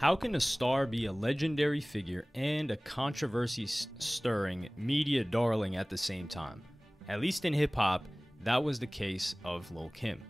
How can a star be a legendary figure and a controversy stirring media darling at the same time? At least in hip hop, that was the case of Lil Kim.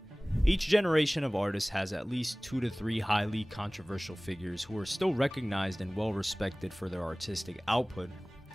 Each generation of artists has at least two to three highly controversial figures who are still recognized and well respected for their artistic output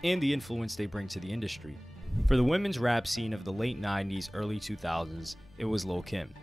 and the influence they bring to the industry. For the women's rap scene of the late 90s, early 2000s, it was Lil Kim.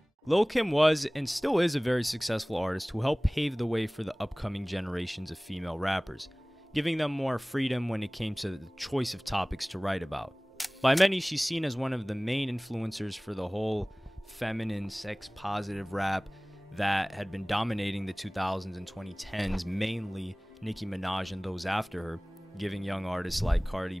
Lil Kim was and still is a very successful artist who helped pave the way for the upcoming generations of female rappers, giving them more freedom when it came to the choice of topics to write about. By many, she's seen as one of the main influencers for the whole feminine, sex positive rap that had been dominating the 2000s and 2010s, mainly Nicki Minaj and those after her, giving young artists like Cardi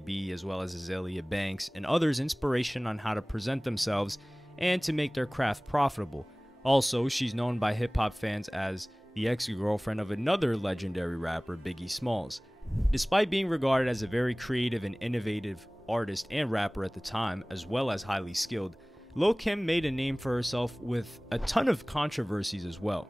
B as well as Azealia Banks and others inspiration on how to present themselves and to make their craft profitable. Also, she's known by hip hop fans as the ex girlfriend of another legendary rapper, Biggie Smalls. Despite being regarded as a very creative and innovative artist and rapper at the time, as well as highly skilled, Lil Kim made a name for herself with a ton of controversies as well.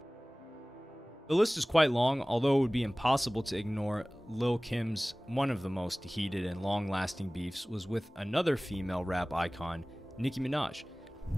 The list is quite long, although it would be impossible to ignore Lil Kim's one of the most heated and long lasting beefs was with another female rap icon, Nicki Minaj.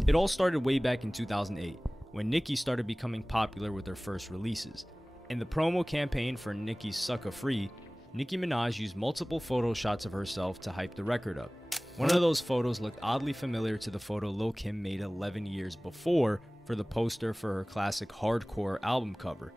It all started way back in 2008 when Nicki started becoming popular with her first releases. In the promo campaign for Nicki's Sucka Free, Nicki Minaj used multiple photo shots of herself to hype the record up. One of those photos looked oddly familiar to the photo Lil Kim made 11 years before for the poster for her classic hardcore album cover.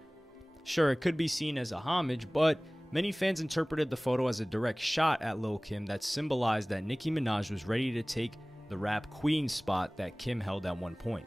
Sure, it could be seen as a homage, but many fans interpreted the photo as a direct shot at Lil Kim that symbolized that Nicki Minaj was ready to take the rap queen spot that Kim held at one point.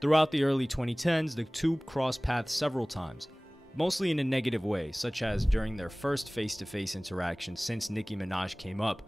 Throughout the early 2010s, the two crossed paths several times, mostly in a negative way, such as during their first face to face interaction since Nicki Minaj came up,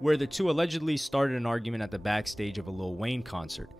where the two allegedly started an argument at the backstage of a Lil Wayne concert.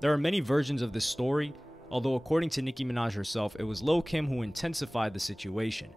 There are many versions of this story, although according to Nicki Minaj herself, it was Lil Kim who intensified the situation.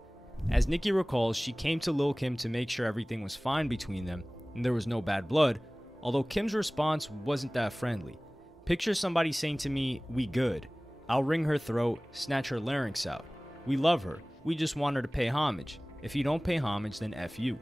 As Nicki recalls, she came to Lil Kim to make sure everything was fine between them and there was no bad blood, although Kim's response wasn't that friendly. Picture somebody saying to me, We good. I'll wring her throat, snatch her larynx out. We love her. We just want her to pay homage. If you don't pay homage, then F you.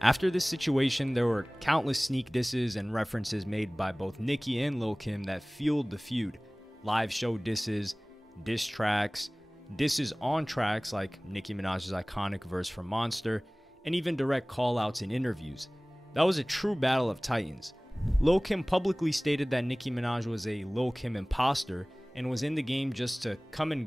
After this situation, there were countless sneak disses and references made by both Nicki and Lil Kim that fueled the feud. Live show disses, diss tracks, disses on tracks like Nicki Minaj's iconic verse from Monster, and even direct callouts in interviews. That was a true battle of titans. Lil Kim publicly stated that Nicki Minaj was a Lil Kim imposter and was in the game just to come and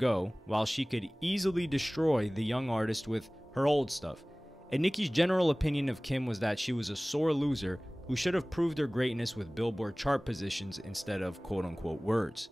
go, while she could easily destroy the young artist with her old stuff. And Nicki's general opinion of Kim was that she was a sore loser who should have proved her greatness with Billboard chart positions instead of quote unquote words.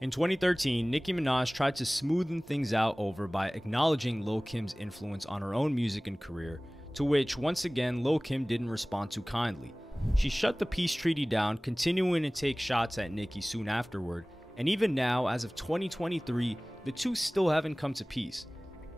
In 2013, Nicki Minaj tried to smoothen things out over by acknowledging Lil Kim's influence on her own music and career to which once again Lil Kim didn't respond too kindly. She shut the peace treaty down, continuing to take shots at Nicki soon afterward, and even now, as of 2023, the two still haven't come to peace.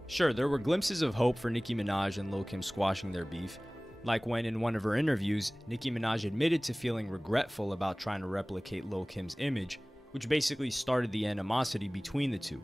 Sure, there were glimpses of hope for Nicki Minaj and Lil Kim squashing their beef, like when in one of her interviews, Nicki Minaj admitted to feeling regretful about trying to replicate Lil Kim's image, which basically started the animosity between the two.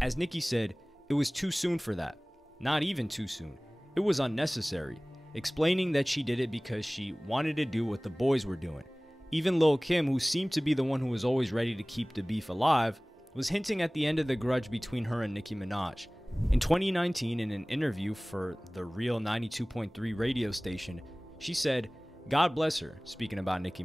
As Nicki said, it was too soon for that. Not even too soon. It was unnecessary, explaining that she did it because she wanted to do what the boys were doing. Even Lil Kim, who seemed to be the one who was always ready to keep the beef alive, was hinting at the end of the grudge between her and Nicki Minaj. In 2019, in an interview for the Real 92.3 radio station, she said, God bless her, speaking about Nicki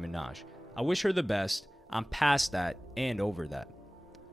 Minaj. I wish her the best. I'm past that and over that.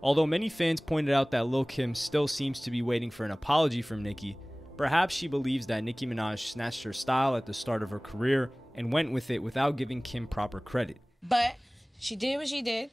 Although many fans pointed out that Lil Kim still seems to be waiting for an apology from Nicki, Perhaps she believes that Nicki Minaj snatched her style at the start of her career and went with it without giving Kim proper credit. But she did what she did.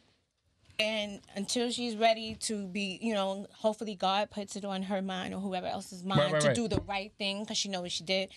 And until she's ready to be, you know, hopefully God puts it on her mind or whoever else's mind right, right, to right. do the right thing because she knows what she did.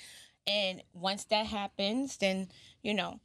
And once that happens, then, you know,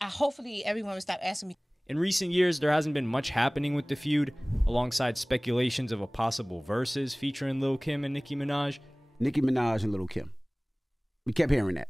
I hopefully everyone will stop asking me. In recent years, there hasn't been much happening with the feud, alongside speculations of a possible verses featuring Lil Kim and Nicki Minaj. Nicki Minaj and Little Kim. We kept hearing that.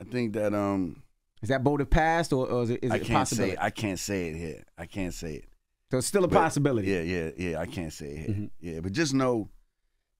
I think that um is that voted passed or, or is it, is I it can't possibility? Say, I can't say it here. I can't say it. So it's still a but, possibility. Yeah, yeah, yeah. I can't say it here. Mm-hmm. Yeah, but just know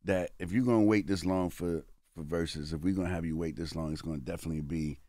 that if you're gonna wait this long for for verses, if we're gonna have you wait this long, it's gonna definitely be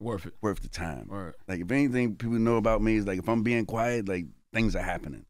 Worth it. worth the time. Right. Like if anything people know about me is like if I'm being quiet, like things are happening.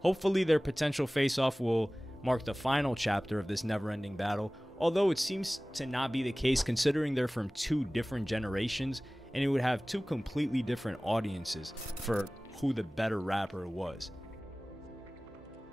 Hopefully, their potential face off will mark the final chapter of this never ending battle, although it seems to not be the case considering they're from two different generations and it would have two completely different audiences for who the better rapper was.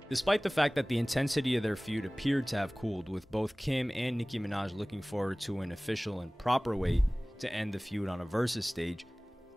Despite the fact that the intensity of their feud appeared to have cooled, with both Kim and Nicki Minaj looking forward to an official and proper way to end the feud on a versus stage,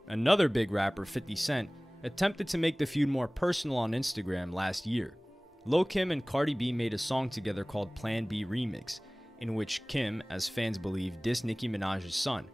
another big rapper, 50 Cent, attempted to make the feud more personal on Instagram last year. Lil Kim and Cardi B made a song together called Plan B Remix, in which Kim, as fans believe, dissed Nicki Minaj's son.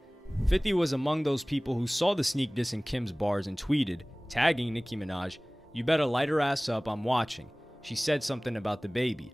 50 was among those people who saw the sneak diss in Kim's bars and tweeted, tagging Nicki Minaj, You better light her ass up, I'm watching. She said something about the baby.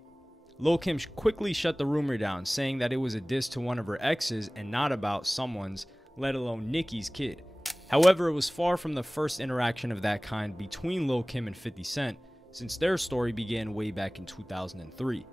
Lil Kim quickly shut the rumor down, saying that it was a diss to one of her exes and not about someone's, let alone Nicki's kid. However, it was far from the first interaction of that kind between Lil Kim and 50 Cent, since their story began way back in 2003.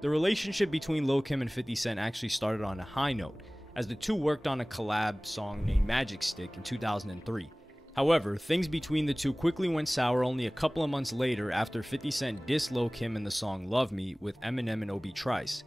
The relationship between Lil Kim and 50 Cent actually started on a high note, as the two worked on a collab song named Magic Stick in 2003. However, things between the two quickly went sour only a couple of months later after 50 Cent dissed Lil Kim in the song Love Me with Eminem and Obi Trice.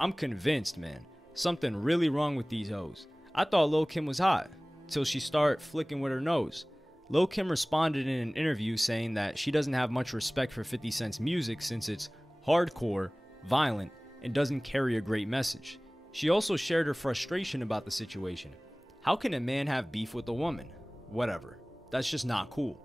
I'm convinced, man, something really wrong with these hoes. I thought Lil Kim was hot, till she started flicking with her nose. Lil Kim responded in an interview saying that she doesn't have much respect for 50 Cent's music since it's hardcore, violent, and doesn't carry a great message. She also shared her frustration about the situation. How can a man have beef with a woman? Whatever. That's just not cool.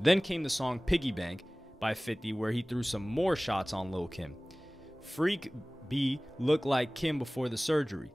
Then came the song Piggy Bank by 50, where he threw some more shots on Lil Kim. Freak B looked like Kim before the surgery.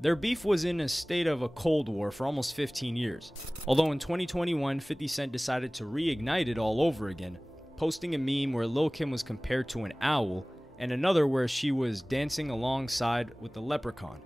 Their beef was in a state of a Cold War for almost 15 years. Although in 2021, 50 Cent decided to reignite it all over again, posting a meme where Lil Kim was compared to an owl and another where she was dancing alongside with the leprechaun.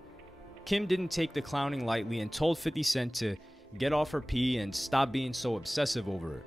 Kim didn't take the clowning lightly and told 50 Cent to get off her pee and stop being so obsessive over her.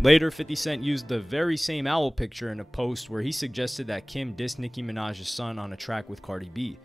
Later, 50 Cent used the very same owl picture in a post where he suggested that Kim dissed Nicki Minaj's son on a track with Cardi B.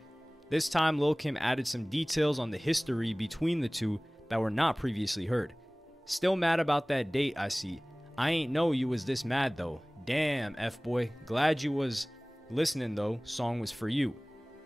This time, Lil Kim added some details on the history between the two that were not previously heard. Still mad about that date, I see. I ain't know you was this mad though. Damn, F boy. Glad you was listening though. Song was for you.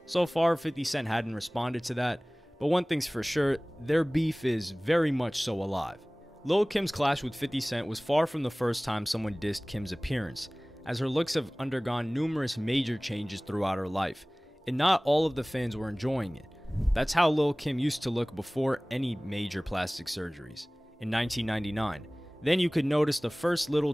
So far, 50 Cent hadn't responded to that, but one thing's for sure their beef is very much so alive. Lil Kim's clash with 50 Cent was far from the first time someone dissed Kim's appearance, as her looks have undergone numerous major changes throughout her life, and not all of the fans were enjoying it. That's how Lil Kim used to look before any major plastic surgeries, in 1999. Then you could notice the first little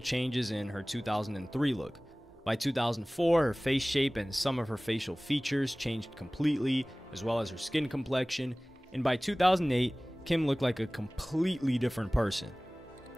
changes in her 2003 look. By 2004, her face shape and some of her facial features changed completely, as well as her skin complexion, and by 2008, Kim looked like a completely different person.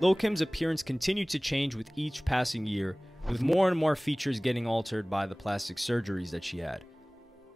Lil Kim's appearance continued to change with each passing year, with more and more features getting altered by the plastic surgeries that she had.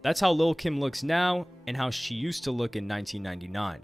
That's how Lil Kim looks now and how she used to look in 1999.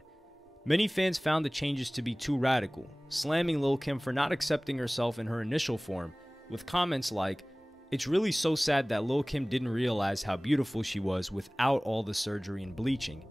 Many fans found the changes to be too radical, slamming Lil Kim for not accepting herself in her initial form, with comments like, It's really so sad that Lil Kim didn't realize how beautiful she was without all the surgery and bleaching,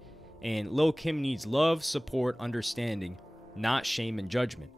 and Lil Kim needs love, support, understanding, not shame and judgment.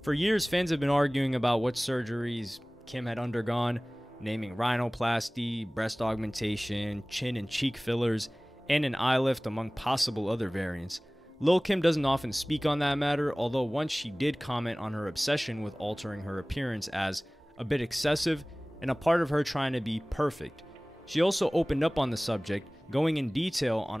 For years, fans have been arguing about what surgeries Kim had undergone, naming rhinoplasty, breast augmentation, chin and cheek fillers, and an eye lift, among possible other variants. Lil Kim doesn't often speak on that matter, although once she did comment on her obsession with altering her appearance as a bit excessive and a part of her trying to be perfect. She also opened up on the subject, going in detail on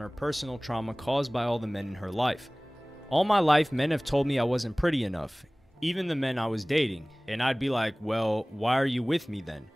her personal trauma caused by all the men in her life. All my life, men have told me I wasn't pretty enough, even the men I was dating, and I'd be like, well, why are you with me then?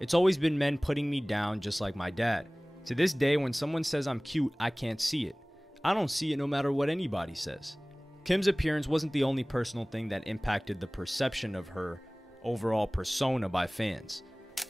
It's always been men putting me down just like my dad. To this day, when someone says I'm cute, I can't see it. I don't see it no matter what anybody says. Kim's appearance wasn't the only personal thing that impacted the perception of her overall persona by fans.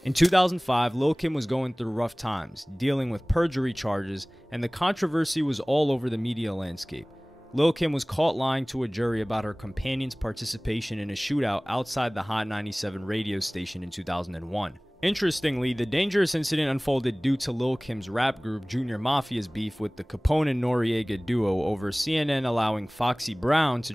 In 2005, Lil Kim was going through rough times, dealing with perjury charges, and the controversy was all over the media landscape. Lil Kim was caught lying to a jury about her companion's participation in a shootout outside the Hot 97 radio station in 2001. Interestingly, the dangerous incident unfolded due to Lil Kim's rap group Junior Mafia's beef with the Capone and Noreaga duo over CNN allowing Foxy Brown to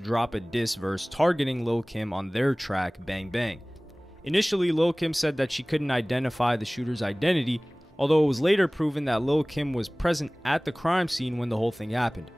drop a diss verse targeting Lil Kim on their track Bang Bang. Initially, Lil Kim said that she couldn't identify the shooter's identity, although it was later proven that Lil Kim was present at the crime scene when the whole thing happened.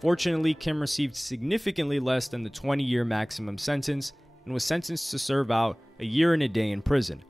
Fortunately, Kim received significantly less than the 20 year maximum sentence and was sentenced to serve out a year and a day in prison.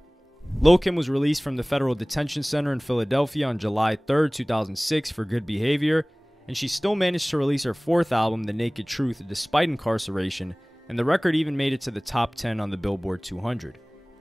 Lil Kim was released from the Federal Detention Center in Philadelphia on July 3, 2006 for good behavior, and she still managed to release her fourth album, The Naked Truth, despite incarceration, and the record even made it to the top 10 on the Billboard 200.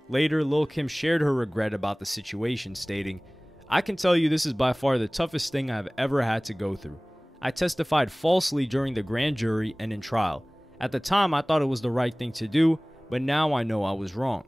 Later, Lil Kim shared her regret about the situation, stating, I can tell you this is by far the toughest thing I've ever had to go through. I testified falsely during the grand jury and in trial. At the time, I thought it was the right thing to do, but now I know I was wrong.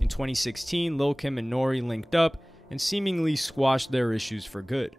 In 2016, Lil Kim and Nori linked up and seemingly squashed their issues for good.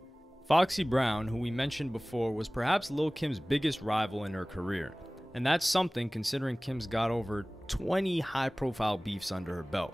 Foxy Brown, who we mentioned before, was perhaps Lil Kim's biggest rival in her career. And that's something considering Kim's got over 20 high profile beefs under her belt.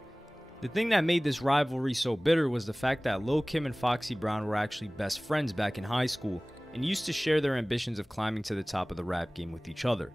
The thing that made this rivalry so bitter was the fact that Lil Kim and Foxy Brown were actually best friends back in high school and used to share their ambitions of climbing to the top of the rap game with each other.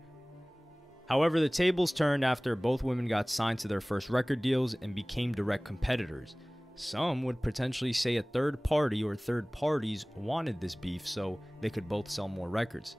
However, the tables turned after both women got signed to their first record deals and became direct competitors. Some would potentially say a third party or third parties wanted this beef so they could both sell more records.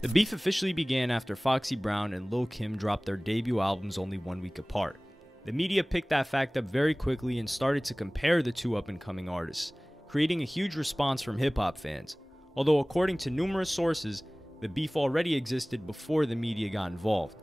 The beef officially began after Foxy Brown and Lil Kim dropped their debut albums only one week apart. The media picked that fact up very quickly and started to compare the two up and coming artists, creating a huge response from hip hop fans. Although, according to numerous sources, the beef already existed before the media got involved.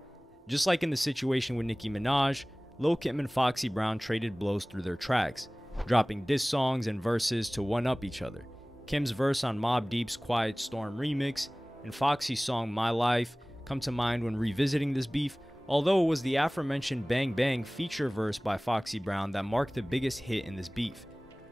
Just like in the situation with Nicki Minaj, Lil Kim and Foxy Brown traded blows through their tracks, dropping diss songs and verses to one up each other. Kim's verse on Mobb Deep's Quiet Storm remix and Foxy's song My Life come to mind when revisiting this beef, although it was the aforementioned Bang Bang feature verse by Foxy Brown that marked the biggest hit in this beef.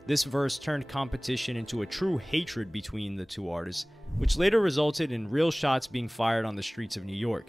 This verse turned competition into a true hatred between the two artists, which later resulted in real shots being fired on the streets of New York.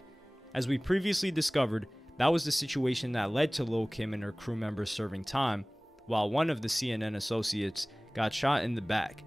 As we previously discovered, that was the situation that led to Lil Kim and her crew members serving time, while one of the CNN associates got shot in the back.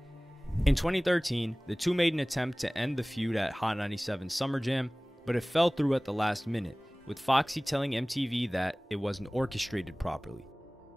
In 2013, the two made an attempt to end the feud at Hot 97 Summer Jam, but it fell through at the last minute, with Foxy telling MTV that it wasn't orchestrated properly.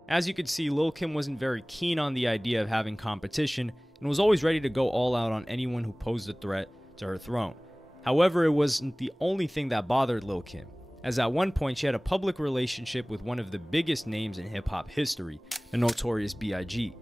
As you could see, Lil Kim wasn't very keen on the idea of having competition and was always ready to go all out on anyone who posed a threat to her throne. However, it wasn't the only thing that bothered Lil Kim, as at one point she had a public relationship with one of the biggest names in hip hop history, the notorious B.I.G.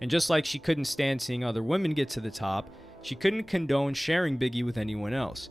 And just like she couldn't stand seeing other women get to the top, she couldn't condone sharing Biggie with anyone else.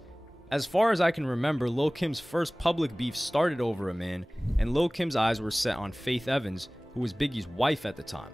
As far as I can remember, Lil Kim's first public beef started over a man, and Lil Kim's eyes were set on Faith Evans, who was Biggie's wife at the time.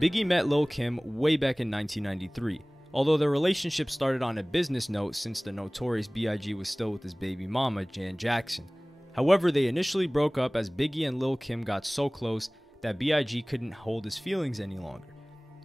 Biggie met Lil Kim way back in 1993, although their relationship started on a business note since the notorious B.I.G. was still with his baby mama, Jan Jackson. However, they initially broke up as Biggie and Lil Kim got so close that B.I.G. couldn't hold his feelings any longer.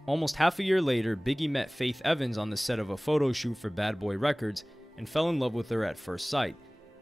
Almost half a year later, Biggie met Faith Evans on the set of a photo shoot for Bad Boy Records and fell in love with her at first sight.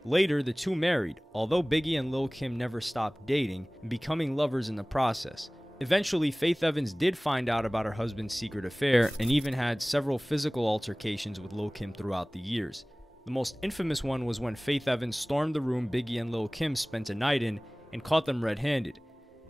Later, the two married, although Biggie and Lil Kim never stopped dating and becoming lovers in the process. Eventually, Faith Evans did find out about her husband's secret affair and even had several physical altercations with Lil Kim throughout the years. The most infamous one was when Faith Evans stormed the room Biggie and Lil Kim spent a night in and caught them red handed.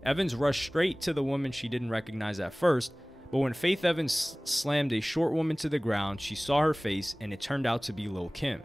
Evans rushed straight to the woman she didn't recognize at first, but when Faith Evans slammed a short woman to the ground, she saw her face and it turned out to be Lil Kim.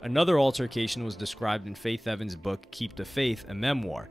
Another altercation was described in Faith Evans' book Keep the Faith, a memoir.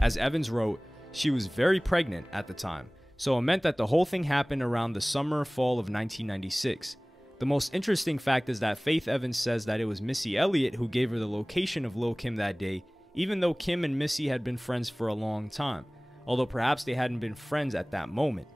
As Evans wrote, she was very pregnant at the time, so it meant that the whole thing happened around the summer fall of 1996. The most interesting fact is that Faith Evans says that it was Missy Elliott who gave her the location of Lil Kim that day, even though Kim and Missy had been friends for a long time, although perhaps they hadn't been friends at that moment.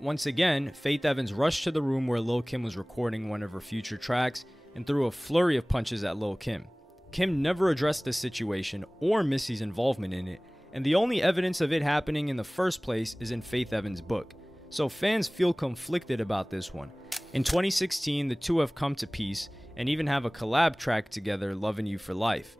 Once again, Faith Evans rushed to the room where Lil Kim was recording one of her future tracks and threw a flurry of punches at Lil Kim. Kim never addressed the situation or Missy's involvement in it, and the only evidence of it happening in the first place is in Faith Evans' book. So fans feel conflicted about this one. In 2016, the two have come to peace and even have a collab track together, Loving You for Life.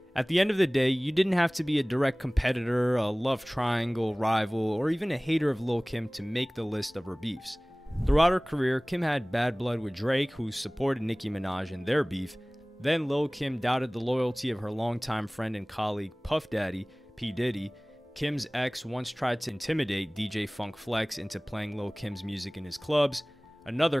At the end of the day, you didn't have to be a direct competitor, a love triangle, rival, or even a hater of Lil Kim to make the list of her beefs. Throughout her career, Kim had bad blood with Drake, who supported Nicki Minaj in their beef. Then Lil Kim doubted the loyalty of her longtime friend and colleague Puff Daddy, P. Diddy. Kim's ex once tried to intimidate DJ Funk Flex into playing Lil Kim's music in his clubs. Another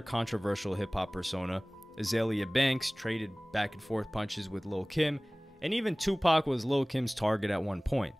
controversial hip hop persona, Azealia Banks, traded back and forth punches with Lil Kim and even Tupac was Lil Kim's target at one point.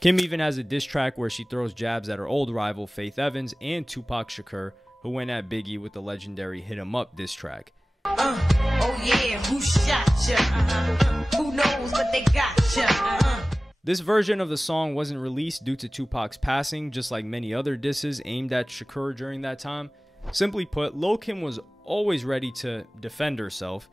Kim even has a diss track where she throws jabs at her old rival Faith Evans and Tupac Shakur, who went at Biggie with the legendary Hit 'em Up diss track. Uh, oh yeah, who shot ya? Uh, who knows, but they got ya. Uh. This version of the song wasn't released due to Tupac's passing, just like many other disses aimed at Shakur during that time. Simply put, Lil Kim was always ready to defend herself,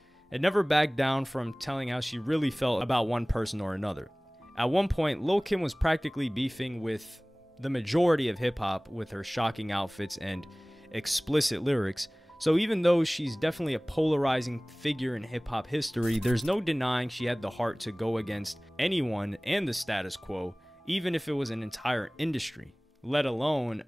and never backed down from telling how she really felt about one person or another. At one point, Lil Kim was practically beefing with the majority of hip hop with her shocking outfits and explicit lyrics. So even though she's definitely a polarizing figure in hip hop history, there's no denying she had the heart to go against anyone and the status quo, even if it was an entire industry, let alone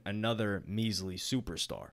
another measly superstar.